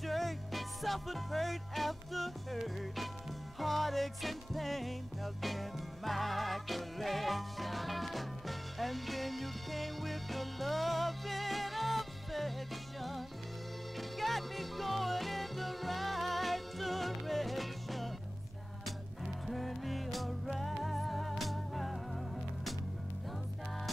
dirt, suffered hurt after hurt, heartaches and